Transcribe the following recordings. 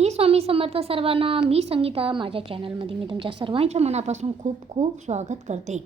श्री स्वामी समर्थ सर्वांना मी संगीता माझ्या चॅनलमध्ये मी तुमच्या सर्वांच्या मनापासून खूप खूप स्वागत करते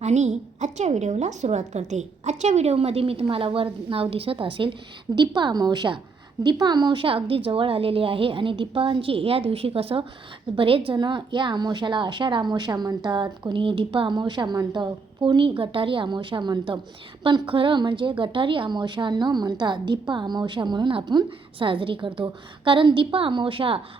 आणि आजच्या व्हिडिओला सुरुवात करते. आजच्या व्हिडिओमध्ये मी तुम्हाला वर नाव दिसत असेल दीपा अमावशा दीपा अमावशा अगदी जवळ आलेली आहे आणि दीपांची या दिवशी कसं बरेच जणं या अमावश्याला आषाढ अमावशा म्हणतात कोणी दीपा अमावशा म्हणतं कोणी गटारी अमावस्या म्हणतं. पण खरं म्हणजे गटारी अमावस्या न म्हणता दीपा अमावस्या म्हणून आपण साजरी करतो. कारण दीपा अमावस्या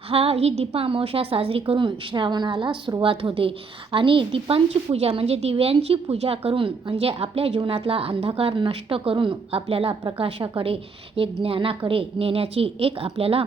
हा ही दीपा अमावस्या साजरी करून श्रावणाला सुरुवात होते. आणि दीपांची पूजा म्हणजे दिव्यांची पूजा करून म्हणजे आपल्या जीवनातला अंधकार नष्ट करून आपल्याला प्रकाशाकडे एक ज्ञानाकडे नेण्याची एक आपल्याला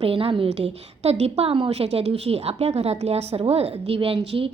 प्रेरणा मिळते. तर दीपा अमावस्याच्या दिवशी आपल्या घरातल्या सर्व दिव्यांची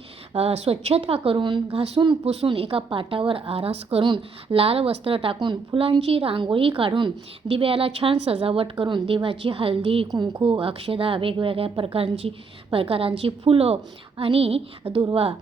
स्वच्छता करून घासून पुसून एका पाटावर आरास करून लाल वस्त्र टाकून फुलांची रांगोळी काढून दिव्याला छान सजावट करून देवाची हळदी कुंकू अक्षदा वेगवेगळ्या प्रकारांची प्रकारांची फुलं आणि दुर्वा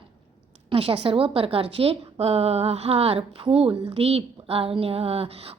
अशा सर्व प्रकारचे हार फूल दीप आणि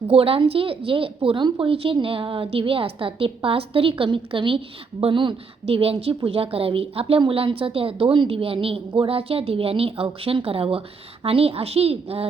गोडांचे जे पुरणपोळीचे न दिवे असतात ते पाच तरी कमीत कमी बनवून दिव्यांची पूजा करावी. आपल्या मुलांचं त्या दोन दिव्यांनी गोडाच्या दिव्यांनी औक्षण करावं आणि अशी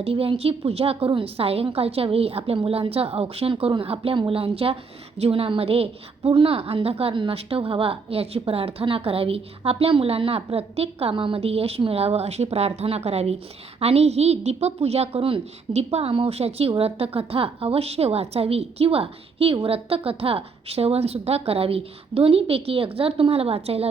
दिव्यांची पूजा करून सायंकाळच्या वेळी आपल्या मुलांचं औक्षण करून आपल्या मुलांच्या जीवनामध्ये पूर्ण अंधकार नष्ट व्हावा याची प्रार्थना करावी. आपल्या मुलांना प्रत्येक कामामध्ये यश मिळावं अशी प्रार्थना प्रार्थना करावी. आणि ही दीपपूजा करून दीप अमावस्याची व्रतकथा अवश्य वाचावी किंवा ही व्रतकथा श्रवणसुद्धा करावी. दोन्हीपैकी एक जर तुम्हाला वाचायला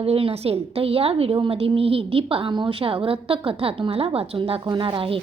वेळ नसेल तर या व्हिडिओमध्ये मी ही दीप अमावस्या व्रतकथा तुम्हाला वाचून दाखवणार आहे.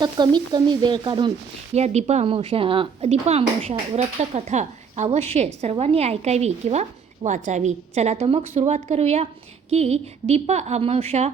तर कमीत कमी वेळ काढून या दीप अमावस्या दीप अमावस्या व्रतकथा अवश्य सर्वांनी ऐकावी किंवा वाचावी. चला तर मग सुरुवात करूया की दीप अमावशा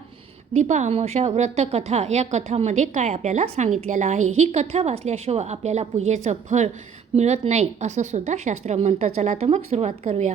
दीपा अमावस्या व्रतकथा या कथामध्ये काय आपल्याला सांगितलेलं आहे? ही कथा वाचल्याशिवाय आपल्याला पूजेचं फळ मिळत नाही असं सुद्धा शास्त्र म्हणतं. चला तर मग सुरुवात करूया.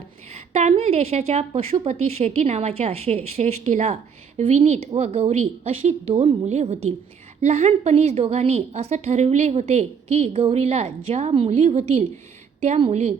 तामिळ देशाच्या पशुपती शेट्टी नावाच्या शे श्रेष्ठीला विनीत व गौरी अशी दोन मुले होती. लहानपणीच दोघांनी असं ठरवले होते की गौरीला ज्या मुली होतील त्या मुली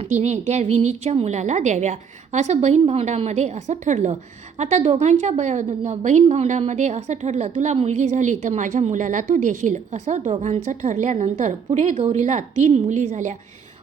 तिने त्या विनीतच्या मुलाला द्याव्या असं बहीण भावंडामध्ये असं ठरलं. आता दोघांच्या ब बहीण भावंडामध्ये असं ठरलं तुला मुलगी झाली तर माझ्या मुलाला तू देशील. असं दोघांचं ठरल्यानंतर पुढे गौरीला तीन मुली झाल्या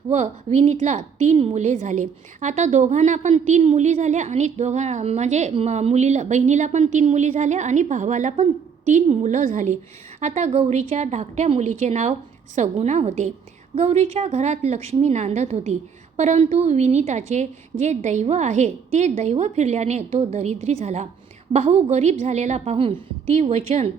व विनीतला तीन मुले झाले. आता दोघांना पण तीन मुली झाल्या आणि दोघां म्हणजे म मुलीला बहिणीला पण तीन मुली झाल्या आणि भावाला पण तीन मुलं झाली. आता गौरीच्या धाकट्या मुलीचे नाव सगुणा होते. गौरीच्या घरात लक्ष्मी नांदत होती. परंतु विनीताचे जे दैव आहे ते दैव फिरल्याने तो दरिद्री झाला. भाऊ गरीब झालेला पाहून ती वचन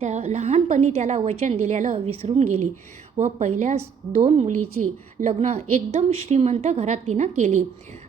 त्या लहानपणी त्याला वचन दिलेलं विसरून गेली व पहिल्याच दोन मुलीची लग्न एकदम श्रीमंत घरात तिनं केली.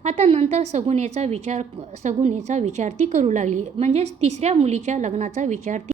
आता नंतर सगुनेचा विचार सगुनेचा विचार ती करू लागली. म्हणजेच तिसऱ्या मुलीच्या लग्नाचा विचार ती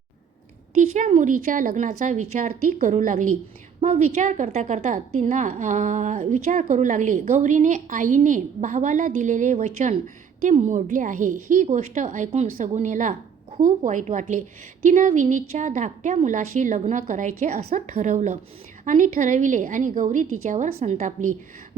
तिसऱ्या मुलीच्या लग्नाचा विचार ती करू लागली. मग विचार करता करता तिनं विचार करू लागली. गौरीने आईने भावाला दिलेले वचन ते मोडले आहे. ही गोष्ट ऐकून सगुनेला खूप वाईट वाटले. तिनं विनीतच्या धाकट्या मुलाशी लग्न करायचे असं ठरवलं आणि ठरविले आणि गौरी तिच्यावर संतापली.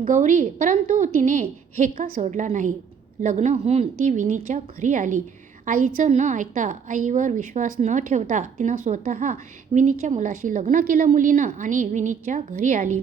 गौरी परंतु तिने हेका सोडला नाही. लग्न होऊन ती विनीतच्या घरी आली. आईचं न ऐकता आईवर विश्वास न ठेवता तिनं स्वतः विनीतच्या मुलाशी लग्न केलं मुलीनं आणि विनीतच्या घरी आली.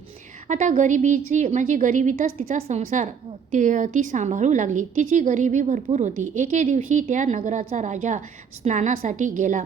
आता गरिबीची म्हणजे गरिबीतच तिचा संसार ती ती सांभाळू लागली. तिची गरिबी भरपूर होती. एके दिवशी त्या नगराचा राजा स्नानासाठी गेला.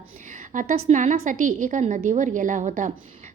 आता स्नानासाठी एका नदीवर गेला होता.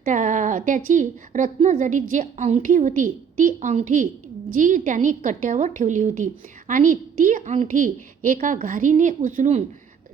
त्या त्याची रत्नजडीत जी अंगठी होती ती अंगठी जी त्यांनी कट्ट्यावर ठेवली होती. आणि ती अंगठी एका घारीने उचलून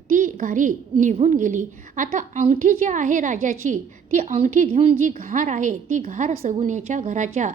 ती घारी निघून गेली. आता अंगठी जी आहे राजाची ती अंगठी घेऊन जी घार आहे ती घार सगुनेच्या घराच्या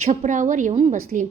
छपरावर येऊन बसली.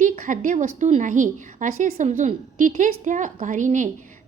ती खाद्यवस्तू नाही असे समजून तिथेच त्या घारीने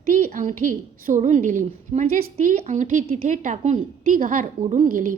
ती अंगठी सोडून दिली. म्हणजेच ती अंगठी तिथे टाकून ती घार उडून गेली.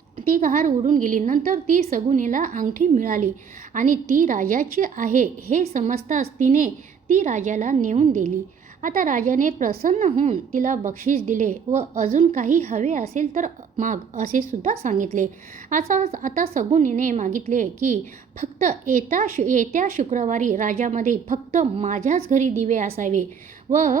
ती गहार उडून गेली. नंतर ती सगुनीला अंगठी मिळाली आणि ती राजाची आहे हे समजताच तिने ती राजाला नेऊन दिली. आता राजाने प्रसन्न होऊन तिला बक्षीस दिले व अजून काही हवे असेल तर माग असे सुद्धा सांगितले. आता आता सगुनीने मागितले की फक्त येता शु येत्या शुक्रवारी राजामध्ये फक्त माझ्याच घरी दिवे असावे. व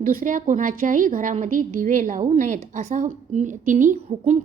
दुसऱ्या कोणाच्याही घरामध्ये दिवे लावू नयेत असा तिने हुकूम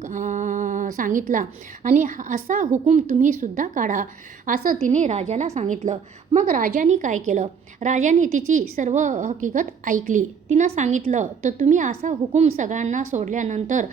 सांगितला. आणि असा हुकूम तुम्हीसुद्धा काढा असं तिने राजाला सांगितलं. मग राजाने काय केलं? राजाने तिची सर्व हकीकत ऐकली. तिनं सांगितलं तर तुम्ही असा हुकूम सगळ्यांना सोडल्यानंतर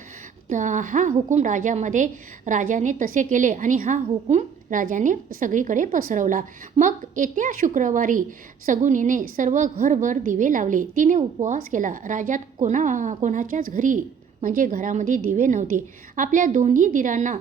हा हुकूम राजामध्ये राजाने तसे केले आणि हा हुकूम राजाने सगळीकडे पसरवला. मग येत्या शुक्रवारी सगुनीने सर्व घरभर दिवे लावले. तिने उपवास केला. राजात कोणा कोणाच्याच घरी म्हणजे घरामध्ये दिवे नव्हते. आपल्या दोन्ही दिरांना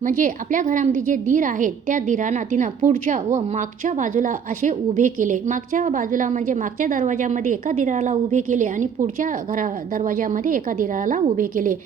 म्हणजे आपल्या घरामध्ये जे दीर आहेत त्या दिरांना तिनं पुढच्या व मागच्या बाजूला असे उभे केले. मागच्या बाजूला म्हणजे मागच्या दरवाजामध्ये एका दिराला उभे केले आणि पुढच्या घरा दरवाजामध्ये एका दिराला उभे केले.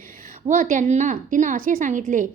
व त्यांना तिनं असे सांगितले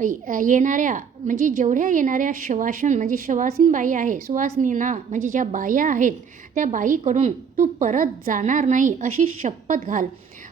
येणाऱ्या म्हणजे जेवढ्या येणाऱ्या शवासन म्हणजे शवासीन बाई आहे सुवासनीना म्हणजे ज्या बाया आहेत त्या बाईकडून तू परत जाणार नाही अशी शपथ घाल.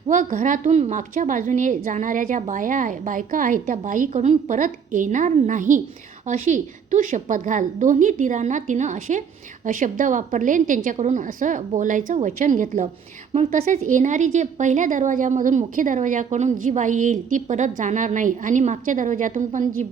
व घरातून मागच्या बाजूने जाणाऱ्या ज्या बाया आहे बायका आहेत त्या बाईकडून परत येणार नाही अशी तू शपथ घाल. दोन्ही तीरांना तिनं असे शब्द वापरले आणि त्यांच्याकडून असं बोलायचं वचन घेतलं. मग तसेच येणारी जे पहिल्या दरवाजामधून मुख्य दरवाजाकडून जी बाई येईल ती परत जाणार नाही आणि मागच्या दरवाजातून पण जी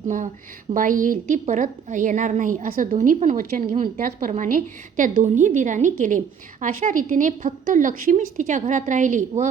बाई येईल ती परत येणार नाही असं दोन्ही पण वचन घेऊन त्याचप्रमाणे त्या दोन्ही दिरांनी केले. अशा रीतीने फक्त लक्ष्मीच तिच्या घरात राहिली व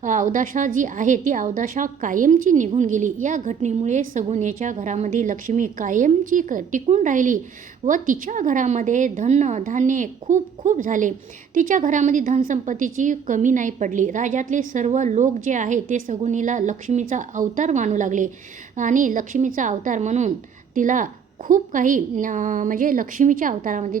अवदाशा जी आहे ती अवदाशा कायमची निघून गेली. या घटनेमुळे सगुनेच्या घरामध्ये लक्ष्मी कायमची क टिकून राहिली व तिच्या घरामध्ये धन धान्य खूप खूप झाले. तिच्या घरामध्ये धनसंपत्तीची कमी नाही पडली. राज्यातले सर्व लोक जे आहे ते सगुनीला लक्ष्मीचा अवतार मानू लागले. आणि लक्ष्मीचा अवतार म्हणून तिला खूप काही म्हणजे लक्ष्मीच्या अवतारामध्ये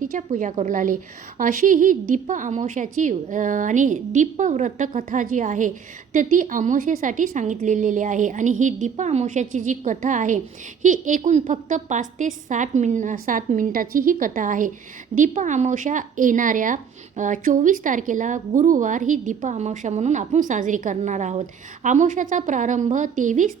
तिच्या पूजा करू लागले. अशी ही दीप अमावस्याची आणि दीपव्रत कथा जी आहे तर ती अमावस्येसाठी सांगितलेली आहे. आणि ही दीप अमावस्याची जी कथा आहे ही एकूण फक्त पाच ते सात मिन सात मिनिटाची ही कथा आहे. दीप अमावस्या येणाऱ्या चोवीस तारखेला गुरुवार ही दीप अमावस्या म्हणून आपण साजरी करणार आहोत. अमावस्याचा प्रारंभ तेवीस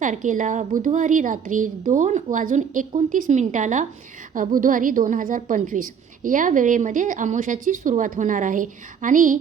तारखेला बुधवारी रात्री दोन वाजून एकोणतीस मिनटा अ, बुधवारी दोन हजार पंचवीस. या वेळेमध्ये अमावस्याची सुरुवात होणार आहे. आणि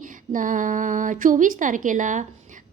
चोवीस तारखेला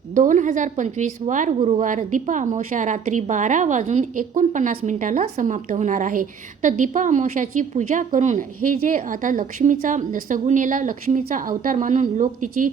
दोन हजार पंचवीस वार गुरुवार दीपा अमावस्या रात्री बारा वाजून एकोणपन्नास मिनिटाला समाप्त होणार आहे. तर दीपा अमावस्याची पूजा करून हे जे आता लक्ष्मीचा सगुनेला लक्ष्मीचा अवतार मानून लोक तिची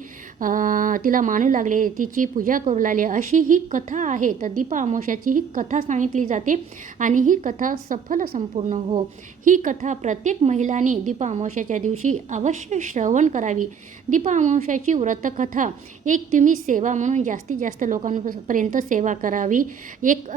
तिला मानू लागले तिची पूजा करू लागले अशी ही कथा आहे. तर दीपा अमावस्याची ही कथा सांगितली जाते आणि ही कथा सफल संपूर्ण हो. ही कथा प्रत्येक महिलांनी दीपा अमावस्याच्या दिवशी अवश्य श्रवण करावी. दीपा अमावस्याची व्रतकथा एक तुम्ही सेवा म्हणून जास्तीत जास्त लोकांपर्यंत सेवा करावी. एक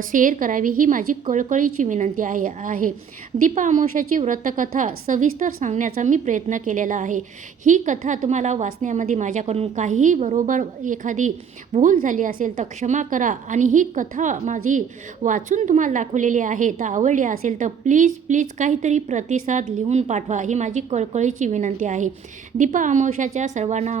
शेअर करावी ही माझी कळकळीची विनंती आहे आहे. दीपा अमावस्याची व्रतकथा सविस्तर सांगण्याचा मी प्रयत्न केलेला आहे. ही कथा तुम्हाला वाचण्यामध्ये माझ्याकडून काहीही बरोबर एखादी भूल झाली असेल तर क्षमा करा आणि ही कथा माझी वाचून तुम्हाला दाखवलेली आहे. तर आवडली असेल तर प्लीज प्लीज काहीतरी प्रतिसाद लिहून पाठवा ही माझी कळकळीची विनंती आहे. दीपा अमोशाच्या सर्वांना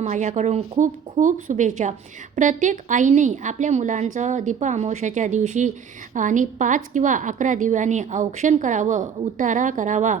माझ्याकडून खूप खूप शुभेच्छा. प्रत्येक आईने आपल्या मुलांचं दीपा अमावश्याच्या दिवशी आणि पाच किंवा अकरा दिव्याने औक्षण करावं उतारा करावा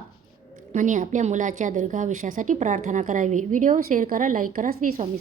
आणि आपल्या मुलाच्या दीर्घायुष्यासाठी प्रार्थना करावी. व्हिडिओ शेअर करा लाईक करा श्री स्वामी